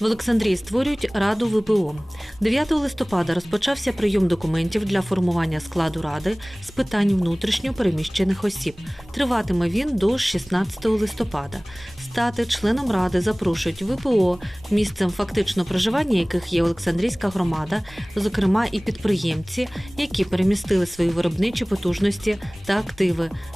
В Олександрії створюють раду ВПО. 9 листопада розпочався прийом документів для формування складу ради з питань внутрішньо переміщених осіб. Триватиме він до 16 листопада. Стати членом ради запрошують ВПО, місцем фактично проживання яких є Олександрійська громада, зокрема і підприємці, які перемістили свої виробничі потужності та активи,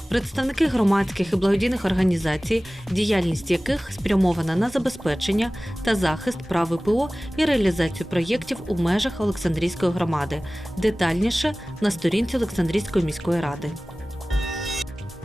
представники громадських і благодійних організацій, діяльність яких спрямована на забезпечення та захист прав ВПО і реалізацію проєктів у межах Олександрійської громади. Детальніше на сторінці Олександрійської міської ради.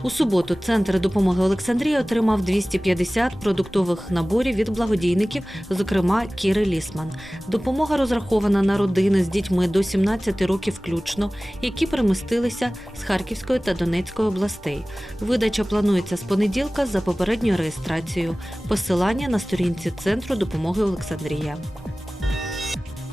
У суботу центр допомоги Олександрії отримав 250 продуктових наборів від благодійників, зокрема Кіри Лісман. Допомога розрахована на родини з дітьми до 17 років включно, які перемістилися з Харківської та Донецької областей. Видача планується з понеділка за попередньою реєстрацією. Посилання на сторінці центру допомоги Олександрія.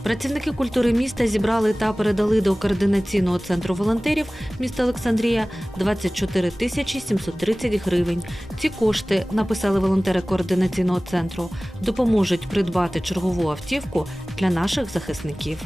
Працівники культури міста зібрали та передали до координаційного центру волонтерів міста Олександрія 24 тисячі 730 гривень. Ці кошти, написали волонтери координаційного центру, допоможуть придбати чергову автівку для наших захисників.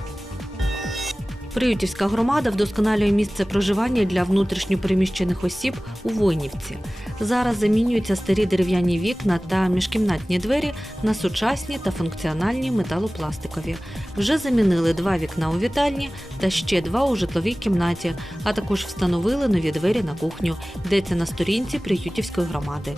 Приютівська громада вдосконалює місце проживання для внутрішньопереміщених осіб у Войнівці. Зараз замінюються старі дерев'яні вікна та міжкімнатні двері на сучасні та функціональні металопластикові. Вже замінили два вікна у вітальні та ще два у житловій кімнаті, а також встановили нові двері на кухню. Йдеться на сторінці Приютівської громади.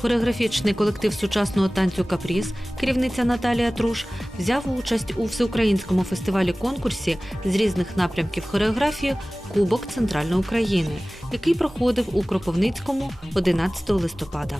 Хореографічний колектив сучасного танцю Капріз, керівниця Наталія Труш, взяв участь у всеукраїнському фестивалі конкурсі з різних напрямків хореографії Кубок Центральної України, який проходив у Кропивницькому 11 листопада.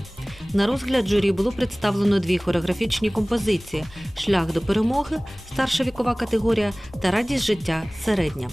На розгляд журі було представлено дві хореографічні композиції: Шлях до перемоги, старша вікова категорія та радість життя середня.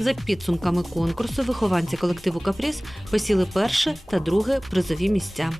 За підсумками конкурсу вихованці колективу Капріс посіли перше та друге призові місця.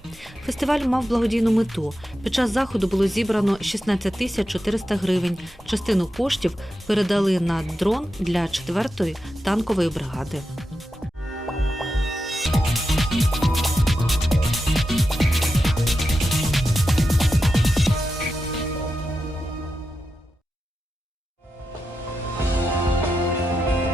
Фестиваль мав благодійну мету. Під час заходу було зібрано 16 тисяч 400 гривень. Частину коштів передали на дрон для 4-ї танкової бригади.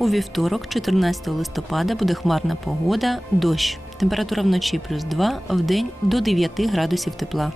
У вівторок, 14 листопада, буде хмарна погода, дощ. Температура вночі плюс 2, в день до 9 градусів тепла.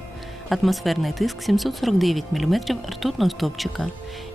Атмосферний тиск 749 мм ртутного стовпчика.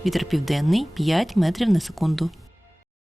Вітер південний 5 метрів на секунду.